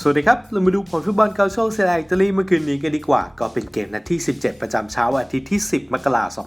สวัสดีครับ เรามาดูผลฟุตบอลเกาโชเซเรียอิตาลีเมื่อคืนนี้กันดีกว่า ก็เป็นเกมนัดที่ 17 ประจำเช้าวันอาทิตย์ที่ 10 มกราคม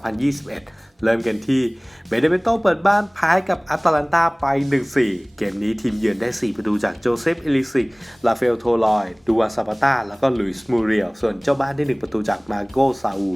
2021 เริ่มกันที่เบเดเมโตเปิดบ้านแพ้กับอัตแลนตาไป 1-4 เกมนี้ทีมเยือนได้ 4 ประตูจากโจเซฟเอลิซิก ลาเฟลโทลอย ดูวาซาปาตา แล้วก็ลุยส์มูเรียล ส่วนเจ้าบ้านได้ 1 ประตูจากมาโกซาอู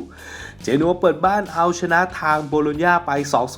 เจนัวเปิดบ้านเอาชนะทางโบโลญญาไป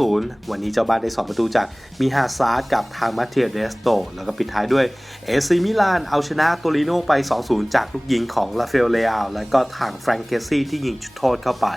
2-0 วันนี้เจ้าบ้านได้ 2 ประตูจากมิฮาซาร์กับทางมาเทียเดสโต แล้วก็ปิดท้ายด้วยเอซีมิลานเอาชนะโตริโนไป 2-0 จากลูกยิงของลาเฟลเลอาแล้วก็ทางแฟรงเกซี่ที่ยิงจุดโทษเข้าไป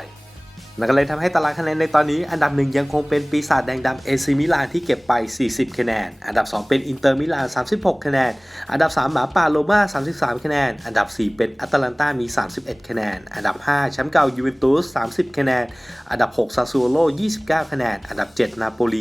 นั่นก็เลยทำให้ตารางคะแนนในตอนนี้ อันดับหนึ่งยังคงเป็นปีศาจแดงดำเอซีมิลานที่เก็บไป 40 คะแนน อันดับ 2 เป็นอินเตอร์มิลาน 36 คะแนน อันดับ 3 หมาป่าโรมา33 คะแนน อันดับ 4 เป็นอัตแลนตามี 31 คะแนน อันดับ 5 แชมป์เก่ายูเวนตุส 30 คะแนน อันดับ 6 ซาซูโล29 คะแนน อันดับ 7 นาโปลี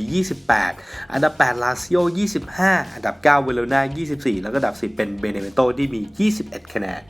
28 อันดับ 8 ลาซิโอ 25 อันดับ 9 เวโรนา 24 แล้วก็อันดับ 10 เป็นเบเนเวโตที่มี 21 คะแนน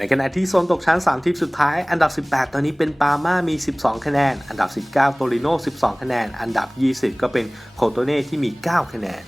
ในขณะที่โซนตกชั้น 3 ทีมสุดท้าย อันดับ 18 ตอนนี้เป็นปาร์มามี 12 คะแนน อันดับ 19 โตริโน 12 คะแนน อันดับ 20 ก็เป็นโคโตเน่ที่มี 9 คะแนน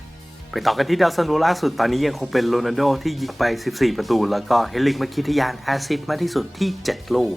ไปต่อกันที่ดาวซันโดล่าสุดตอนนี้ยังคงเป็นโรนัลโดที่ยิงไป 14 ประตู แล้วก็เฮลิกมาคิทยานแอซิดมากที่สุดที่ 7 ลูก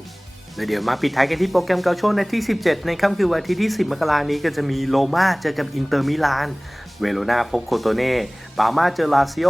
แล้วเดี๋ยวมาปิดท้ายกันที่โปรแกรมเกาโชในที่ 17 ในค่ำคือวันที่ที่ 10 มกรานี้ก็จะมีโรมาเจอกับอินเตอร์มิลาน เวโรนาพบโคโตเน่ ปามาเจอลาซิโอ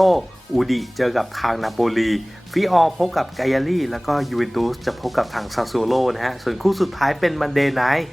อูดิเจอกับทางนาโปลีฟิออร์พบกับไกยารี่แล้วก็ยูเวนตุสจะพบกับทางซาซูโรนะฮะ ส่วนคู่สุดท้ายเป็นมันเดย์ไนท์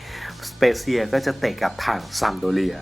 สเปเซียก็จะเตะกับทางซัมโดเรีย